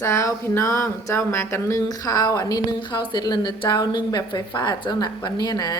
เจ้าพี่น้องเจ้ามากันนึ่งข้าวอันนี้นึ่งข้าวเสร็จแล้วนะเจ้านึ่งแบบไฟฟ้าเจ้าหนักกวันเนี้ยนะ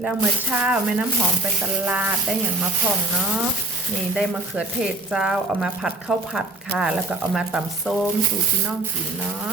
แล้วเมื่อเช้าแม่น้ำหอมไปตลาดได้อย่างมาผ่องเนาะนี่ได้มะเขือเทศเจ้าเอามาผัดข้าวผัดค่ะ แล้วก็เอามาตำส้มสู่พี่น้องกินเนาะ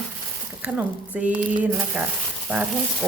ก็ขนมจีนแล้วก็ปลาท่องโก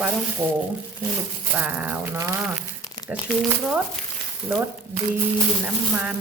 ปลาท่องโกนี่ลูกสาวเนาะแล้วก็ชูรสรสดีน้ำมัน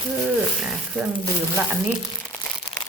พืชนะเครื่องดื่มละอันนี้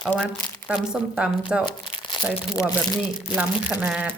เอามาตำส้มตำเจ้าใส่ถั่วแบบนี้ล้ำขนาด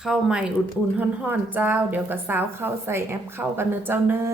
เข้าใหม่อุ่นๆห่อนๆเจ้า เดี๋ยวกับสาวเข้าใส่แอปเข้ากันเนื้อเจ้าเนอ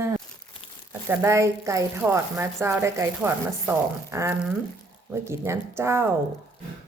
แล้วก็ได้ไก่ทอดมาเจ้าได้ไก่ทอดมาสองอันไว้กินยันเจ้า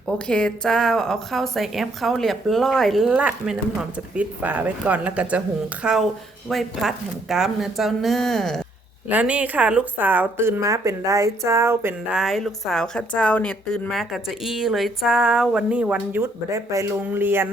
โอเคเจ้าเอาเข้าใส่แอปเข้าเรียบร้อยละแม่น้ำหอมจะปิดฝาไว้ก่อนแล้วก็จะหุงข้าวไว้พัดแหมกล้ามเนื้อเจ้าเนอ แล้วนี่ค่ะลูกสาวตื่นมาเป็นได้เจ้าเป็นได้ ลูกสาวข้าเจ้าเนี่ยตื่นมากับจะอี้เลยเจ้า วันนี้วันหยุดไม่ได้ไปโรงเรียน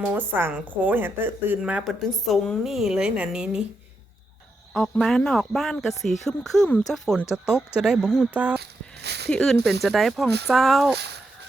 โมสั่งโค้ชเตอตื่นมาเป็นตึงทรงนี่เลยนะนี่นี่ออกมานอกบ้านกับสีครึมๆจะฝนจะตกจะได้บ่ฮู้เจ้า ที่อื่นเป็นจะได้พ่องเจ้า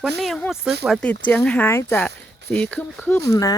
วันนี้ฮู้ซึกว่าติดเจียงไฮ้จะสีครึมๆนะ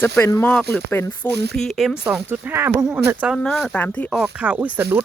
จะเป็นหมอกหรือเป็นฝุ่น PM 2.5บ่ฮู้นะเจ้าเนอะตามที่ออกข่าวอุ้ยสะดุด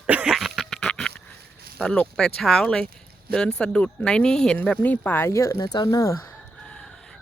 ตลกแต่เช้าเลย เดินสะดุดในนี่เห็นแบบนี้ป่าเยอะนะเจ้าเนอะ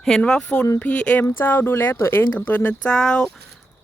เห็นว่าฝุ่น PM เจ้าดูแลตัวเองกันตัวนะเจ้า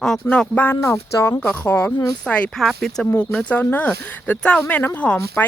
ออกนอกบ้านนอกจ้องก็ขอให้ใส่ผ้าปิดจมูกนะเจ้าเนอะแต่เจ้าแม่น้ำหอมไป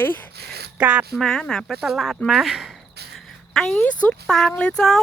กาดมานะไปตลาดมา ไอ้สุดตางเลยเจ้า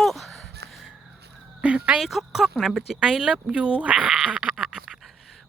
ไอคอกคอกๆนะปจิไอเลิฟยู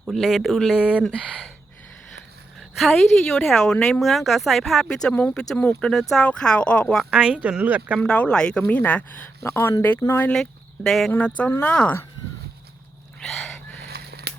อุเลนอุเลนใครที่อยู่แถวในเมืองก็ใส่ผ้าปิดจมูกปิดจมูกเด้อเจ้าข่าวออกว่าไอจนเลือดกำเดาไหลก็มีนะละอ่อนเด็กน้อยเล็กแดงนะเจ้าเนาะ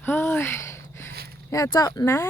เฮ้ยเนี่ยเจ้าหนา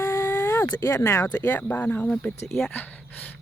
วจะเอี้ยหนาวจะเอี้ยบ้านเฮามันเป็นจะเอี้ย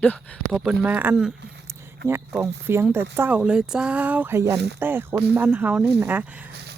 เด้อพอเปินมาอัน เนี่ยกล่องเฟียงแต่เจ้าเลยเจ้า ขยันแต่คนบ้านเฮานี่นะ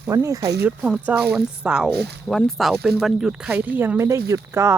วันนี้ไขยุดของเจ้าวันเสาร์วันเสาร์เป็นวันหยุดใครที่ยังไม่ได้หยุดก็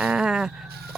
อ่า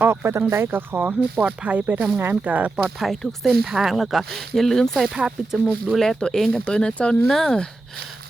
ออกไปทางใดก็ขอให้ปลอดภัยไปทำงานกับปลอดภัยทุกเส้นทางแล้วก็ อย่าลืมใส่ผ้าปิดจมูกดูแลตัวเองกันตัวเนอะเจ้าเนอะ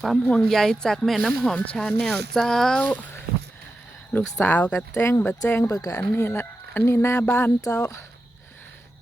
ความห่วงใยจากแม่น้ำหอมชาแนลเจ้า ลูกสาวก็แจ้งบะแจ้งไปกับอันนี้ละอันนี้หน้าบ้านเจ้า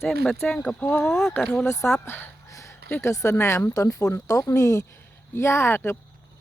จ้งมาแจ้งก็พอกระโทรศัพท์ด้วยกับสนามตอนฝนตกนี่หญ้ากับ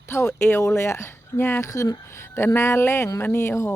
เท่าเอวเลยอะหญ้าขึ้น แต่หน้าแรงมานี่โอ้โห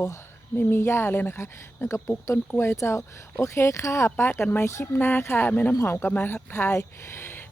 ไม่มีหญ้าเลยนะคะ นั่นก็ปลูกต้นกล้วยเจ้า โอเคค่ะ ป้ากันไหม่คลิปหน้าค่ะ แม่น้ำหอมก็มาทักทาย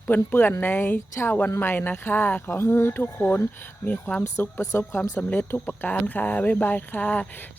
เปื่อนๆในเช้าวันใหม่นะคะ ขอให้ทุกคนมีความสุขประสบความสำเร็จทุกประการค่ะ บ๊ายบายค่ะ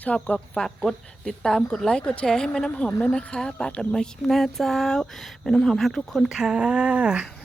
ชอบก็ฝากกดติดตามกดไลค์กดแชร์ให้แม่น้ำหอมด้วยนะคะปากันมาคลิปหน้าเจ้า แม่น้ำหอมฮักทุกคนค่ะ